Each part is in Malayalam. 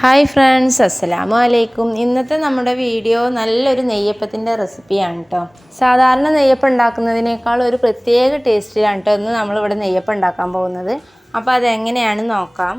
ഹായ് ഫ്രണ്ട്സ് അസ്സലാമു അലൈക്കും ഇന്നത്തെ നമ്മുടെ വീഡിയോ നല്ലൊരു നെയ്യപ്പത്തിന്റെ റെസിപ്പിയാണ് കേട്ടോ സാധാരണ നെയ്യപ്പം ഉണ്ടാക്കുന്നതിനേക്കാൾ ഒരു പ്രത്യേക ടേസ്റ്റിലാണ് കേട്ടോ ഇന്ന് നമ്മളിവിടെ നെയ്യപ്പം ഉണ്ടാക്കാൻ പോകുന്നത്. അപ്പോൾ അതെങ്ങനെയാണ് നോക്കാം.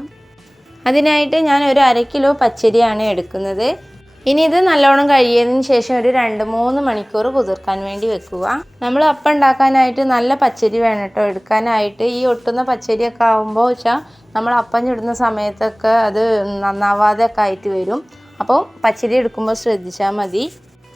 അതിനായിട്ട് ഞാൻ ഒരു അര കിലോ പച്ചരിയാണ് എടുക്കുന്നത്. ഇനി ഇത് നല്ലോണം കഴിയതിന് ശേഷം ഒരു രണ്ട് മൂന്ന് മണിക്കൂർ കുതിർക്കാൻ വേണ്ടി വെക്കുക. നമ്മൾ അപ്പം ഉണ്ടാക്കാനായിട്ട് നല്ല പച്ചരി വേണം കേട്ടോ. എടുക്കാനായിട്ട് ഈ ഒട്ടുന്ന പച്ചരിയൊക്കെ ആകുമ്പോൾ വെച്ചാൽ നമ്മൾ അപ്പം ചുടുന്ന സമയത്തൊക്കെ അത് നന്നാവാതെ ഒക്കെ ആയിട്ട് വരും. അപ്പോൾ പച്ചരി എടുക്കുമ്പോൾ ശ്രദ്ധിച്ചാൽ മതി.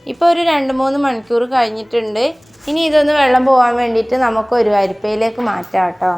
ഇപ്പോൾ ഒരു രണ്ട് മൂന്ന് മണിക്കൂർ കഴിഞ്ഞിട്ടുണ്ട്. ഇനി ഇതൊന്ന് വെള്ളം പോകാൻ വേണ്ടിയിട്ട് നമുക്ക് ഒരു അരിപ്പയിലേക്ക് മാറ്റാം കേട്ടോ.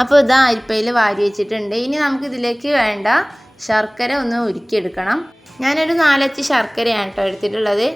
അപ്പോൾ ഇതാ അരിപ്പയിൽ വാരി വെച്ചിട്ടുണ്ട്. ഇനി നമുക്ക് ഇതിലേക്ക് വേണ്ട ശർക്കര ഒന്ന് ഉരുക്കിയെടുക്കണം. ഞാനൊരു നാലച്ച് ശർക്കരയാണ് കേട്ടോ എടുത്തിട്ടുള്ളത്.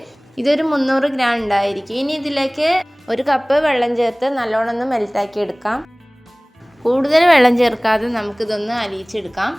ഇതൊരു മുന്നൂറ് ഗ്രാം ഉണ്ടായിരിക്കും. ഇനി ഇതിലേക്ക് ഒരു കപ്പ് വെള്ളം ചേർത്ത് നല്ലോണം ഒന്ന് മെൽറ്റാക്കി എടുക്കാം. കൂടുതൽ വെള്ളം ചേർക്കാതെ നമുക്കിതൊന്ന് അലിയിച്ചെടുക്കാം.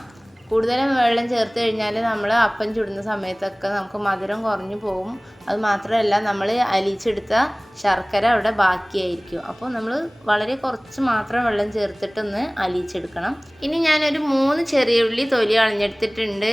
കൂടുതൽ വെള്ളം ചേർത്ത് കഴിഞ്ഞാൽ നമ്മൾ അപ്പം ചുടുന്ന സമയത്തൊക്കെ നമുക്ക് മധുരം കുറഞ്ഞു പോകും അത് മാത്രമല്ല നമ്മൾ അലിച്ചെടുത്ത ശർക്കര അവിടെ ബാക്കിയായിരിക്കും. അപ്പോൾ നമ്മൾ വളരെ കുറച്ച് മാത്രം വെള്ളം ചേർത്തിട്ടൊന്ന് അലിയിച്ചെടുക്കണം. ഇനി ഞാനൊരു മൂന്ന് ചെറിയ ഉള്ളി തൊലി അളഞ്ഞെടുത്തിട്ടുണ്ട്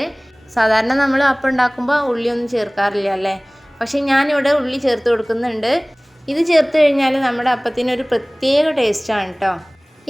സാധാരണ നമ്മൾ അപ്പം ഉണ്ടാക്കുമ്പോൾ ഉള്ളിയൊന്നും ചേർക്കാറില്ല അല്ലേ? പക്ഷേ ഞാനിവിടെ ഉള്ളി ചേർത്ത് കൊടുക്കുന്നുണ്ട്. ഇത് ചേർത്ത് കഴിഞ്ഞാൽ നമ്മുടെ അപ്പത്തിന് ഒരു പ്രത്യേക ടേസ്റ്റാണ് കേട്ടോ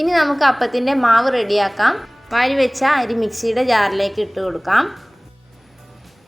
ഇനി നമുക്ക് അപ്പത്തിന്റെ മാവ് റെഡിയാക്കാം. വാരി വെച്ച അരി മിക്സിയുടെ ജാറിലേക്ക് ഇട്ട് കൊടുക്കാം.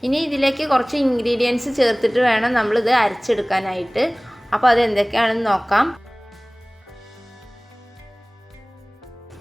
ഇനി ഇതിലേക്ക് കുറച്ച് ഇൻഗ്രീഡിയൻസ് ചേർത്തിട്ട് വേണം നമ്മളിത് അരച്ചെടുക്കാനായിട്ട്. അപ്പോൾ അത് എന്തൊക്കെയാണെന്ന് നോക്കാം.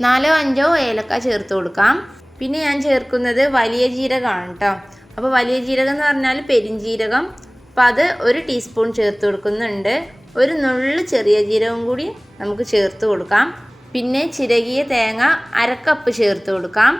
നാലോ അഞ്ചോ ഏലക്ക ചേർത്ത് കൊടുക്കാം. പിന്നെ ഞാൻ ചേർക്കുന്നത് വലിയ ജീരകമാണ് കേട്ടോ അപ്പോൾ വലിയ ജീരകം എന്ന് പറഞ്ഞാൽ പെരിഞ്ജീരകം അപ്പോൾ അത് ഒരു ടീസ്പൂൺ ചേർത്ത് കൊടുക്കുന്നുണ്ട്. ഒരു നുള്ളു ചെറിയ ജീരകം കൂടി നമുക്ക് ചേർത്ത് കൊടുക്കാം. പിന്നെ ചിരകിയ തേങ്ങ അരക്കപ്പ് ചേർത്ത് കൊടുക്കാം.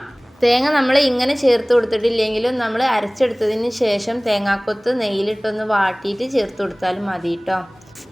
തേങ്ങ നമ്മൾ ഇങ്ങനെ ചേർത്ത് കൊടുത്തിട്ടില്ലെങ്കിലും നമ്മൾ അരച്ചെടുത്തതിന് ശേഷം തേങ്ങാക്കൊത്ത് നെയ്യിലിട്ടൊന്ന് വാട്ടിയിട്ട് ചേർത്ത് കൊടുത്താലും മതി കേട്ടോ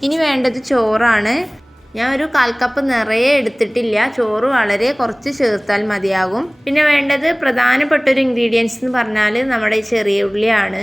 ഇനി വേണ്ടത് ചോറാണ്. ഞാൻ ഒരു കാൽ കപ്പ് നിറയെ എടുത്തിട്ടില്ല. ചോറ് വളരെ കുറച്ച് ചേർത്താൽ മതിയാകും. പിന്നെ വേണ്ടത് പ്രധാനപ്പെട്ട ഒരു ഇൻഗ്രീഡിയൻസ് എന്ന് പറഞ്ഞാൽ നമ്മുടെ ചെറിയ ഉള്ളിയാണ്.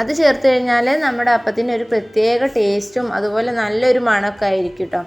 അത് ചേർത്ത് കഴിഞ്ഞാൽ നമ്മുടെ അപ്പത്തിന് ഒരു പ്രത്യേക ടേസ്റ്റും അതുപോലെ നല്ലൊരു മണമൊക്കെ ആയിരിക്കും കേട്ടോ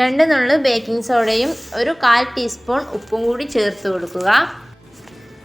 രണ്ട് നുള്ളു ബേക്കിംഗ് സോഡയും ഒരു കാൽ ടീസ്പൂൺ ഉപ്പും കൂടി ചേർത്ത് കൊടുക്കുക.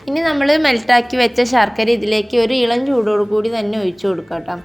ഇനി നമ്മൾ മെൽട്ടാക്കി വെച്ച ശർക്കര ഇതിലേക്ക് ഒരു ഇളം ചൂടോട് കൂടി തന്നെ ഒഴിച്ചു കൊടുക്കുക കേട്ടോ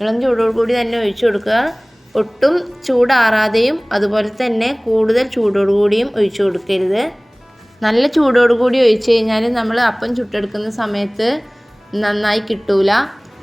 ഇളം ചൂടോട് കൂടി തന്നെ ഒഴിച്ചു കൊടുക്കുക. ഒട്ടും ചൂടാറാതെയും അതുപോലെ തന്നെ കൂടുതൽ ചൂടോട് കൂടിയും ഒഴിച്ചു കൊടുക്കരുത്. നല്ല ചൂടോട് കൂടി ഒഴിച്ചു കഴിഞ്ഞാൽ നമ്മൾ അപ്പം ചുട്ടെടുക്കുന്ന സമയത്ത് നന്നായി കിട്ടൂല.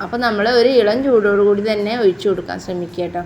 അപ്പോൾ നമ്മൾ ഒരു ഇളം ചൂടോടുകൂടി തന്നെ ഒഴിച്ചു കൊടുക്കാൻ ശ്രമിക്കുക കേട്ടോ.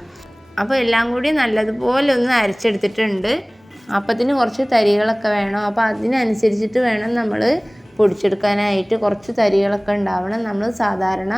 അപ്പോൾ എല്ലാം കൂടി നല്ലതുപോലെ ഒന്ന് അരച്ചെടുത്തിട്ടുണ്ട്. അപ്പത്തിന് കുറച്ച് തരികളൊക്കെ വേണം. അപ്പോൾ അതിനനുസരിച്ചിട്ട് വേണം നമ്മൾ പൊടിച്ചെടുക്കാനായിട്ട് കുറച്ച് തരികളൊക്കെ ഉണ്ടാവണം. നമ്മൾ സാധാരണ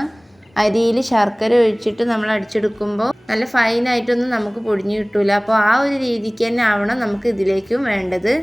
അരിയിൽ ശർക്കര ഒഴിച്ചിട്ട് നമ്മൾ അടിച്ചെടുക്കുമ്പോൾ നല്ല ഫൈനായിട്ടൊന്നും നമുക്ക് പൊടിഞ്ഞു കിട്ടില്ല അപ്പോൾ ആ ഒരു രീതിക്ക് തന്നെ ആവണം നമുക്ക് ഇതിലേക്കും വേണ്ടത്.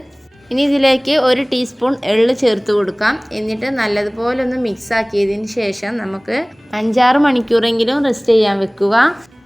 ഇനി ഇതിലേക്ക് ഒരു ടീസ്പൂൺ എള്ള് ചേർത്ത് കൊടുക്കാം. എന്നിട്ട് നല്ലതുപോലെ ഒന്ന് മിക്സ് ആക്കിയതിന് ശേഷം നമുക്ക് അഞ്ചാറ് മണിക്കൂറെങ്കിലും റെസ്റ്റ് ചെയ്യാൻ വെക്കുക.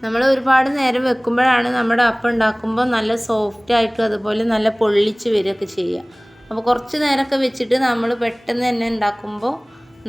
നമ്മൾ ഒരുപാട് നേരം വെക്കുമ്പോഴാണ് നമ്മുടെ അപ്പം ഉണ്ടാക്കുമ്പോൾ നല്ല സോഫ്റ്റ് ആയിട്ടും അതുപോലെ നല്ല പൊള്ളിച്ച് വരികയൊക്കെ ചെയ്യുക. അപ്പോൾ കുറച്ച് നേരമൊക്കെ വെച്ചിട്ട് നമ്മൾ പെട്ടെന്ന് തന്നെ ഉണ്ടാക്കുമ്പോൾ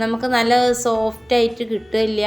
നമുക്ക് നല്ല സോഫ്റ്റ് ആയിട്ട് കിട്ടില്ല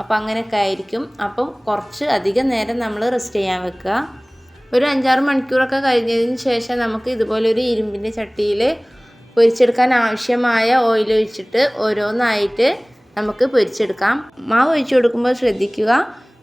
അപ്പോൾ അങ്ങനെയൊക്കെ ആയിരിക്കും. അപ്പം കുറച്ച് അധികം നേരം നമ്മൾ റെസ്റ്റ് ചെയ്യാൻ വെക്കുക. ഒരു അഞ്ചാറ് മണിക്കൂറൊക്കെ കഴിഞ്ഞതിന് ശേഷം നമുക്ക് ഇതുപോലെ ഒരു ഇരുമ്പിന്റെ ചട്ടിയിൽ പൊരിച്ചെടുക്കാൻ ആവശ്യമായ ഓയിൽ ഒഴിച്ചിട്ട് ഓരോന്നായിട്ട് നമുക്ക് പൊരിച്ചെടുക്കാം. മാവ് ഒഴിച്ചു കൊടുക്കുമ്പോൾ ശ്രദ്ധിക്കുക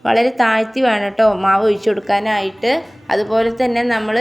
വളരെ താഴ്ത്തി വേണം കേട്ടോ മാവ് ഒഴിച്ചു കൊടുക്കാനായിട്ട്. അതുപോലെ തന്നെ നമ്മൾ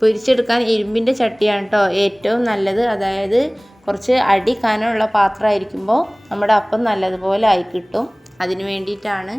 പൊരിച്ചെടുക്കാൻ ഇരുമ്പിന്റെ ചട്ടിയാണ് കേട്ടോ ഏറ്റവും നല്ലത്. അതായത് കുറച്ച് അടി കനമുള്ള പാത്രമായിരിക്കുമ്പോൾ നമ്മുടെ അപ്പം നല്ലതുപോലെ ആയി കിട്ടും. അതിന് വേണ്ടിയിട്ടാണ്.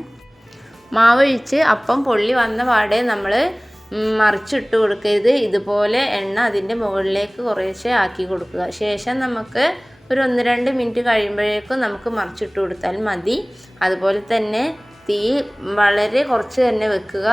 മാവ് ഒഴിച്ച് അപ്പം പൊള്ളി വന്ന പാടെ നമ്മൾ മറിച്ചിട്ട് കൊടുക്കരുത്. ഇതുപോലെ എണ്ണ അതിന്റെ മുകളിലേക്ക് കുറേശ്ശെ ആക്കി കൊടുക്കുക. ശേഷം നമുക്ക് ഒരു ഒന്ന് രണ്ട് മിനിറ്റ് കഴിയുമ്പോഴേക്കും നമുക്ക് മറിച്ചിട്ട് കൊടുത്താൽ മതി. അതുപോലെ തന്നെ തീ വളരെ കുറച്ച് തന്നെ വെക്കുക.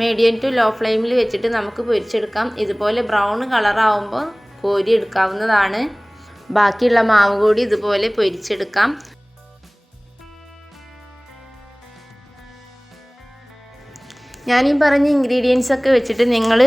മീഡിയം ടു ലോ ഫ്ലെയിമിൽ വെച്ചിട്ട് നമുക്ക് പൊരിച്ചെടുക്കാം. ഇതുപോലെ ബ്രൗൺ കളറാവുമ്പോൾ കോരി എടുക്കാവുന്നതാണ്. ബാക്കിയുള്ള മാവ് കൂടി ഇതുപോലെ പൊരിച്ചെടുക്കാം. ഈ പറഞ്ഞ ഇൻഗ്രീഡിയൻസ് ഒക്കെ വെച്ചിട്ട് നിങ്ങൾ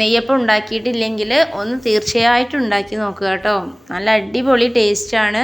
നെയ്യപ്പം ഉണ്ടാക്കിയിട്ടില്ലെങ്കിൽ ഒന്ന് തീർച്ചയായിട്ടും ഉണ്ടാക്കി നോക്കുക കേട്ടോ. നല്ല അടിപൊളി ടേസ്റ്റാണ്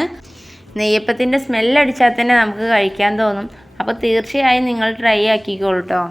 നെയ്യപ്പത്തിന്റെ സ്മെല്ലടിച്ചാൽ തന്നെ നമുക്ക് കഴിക്കാൻ തോന്നും. അപ്പോൾ തീർച്ചയായും നിങ്ങൾ ട്രൈ ആക്കിക്കോളൂ കേട്ടോ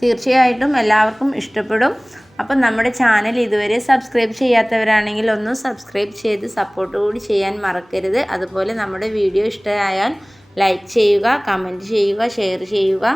തീർച്ചയായിട്ടും എല്ലാവർക്കും ഇഷ്ടപ്പെടും. അപ്പം നമ്മുടെ ചാനൽ ഇതുവരെ സബ്സ്ക്രൈബ് ചെയ്യാത്തവരാണെങ്കിൽ ഒന്ന് സബ്സ്ക്രൈബ് ചെയ്ത് സപ്പോർട്ട് കൂടി ചെയ്യാൻ മറക്കരുത്. അതുപോലെ നമ്മുടെ വീഡിയോ ഇഷ്ടമായാൽ ലൈക്ക് ചെയ്യുക കമന്റ് ചെയ്യുക ഷെയർ ചെയ്യുക.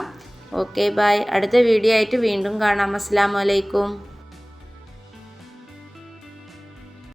ഓക്കെ ബായ് അടുത്ത വീഡിയോ ആയിട്ട് വീണ്ടും കാണാം. അസ്സാം വലൈക്കും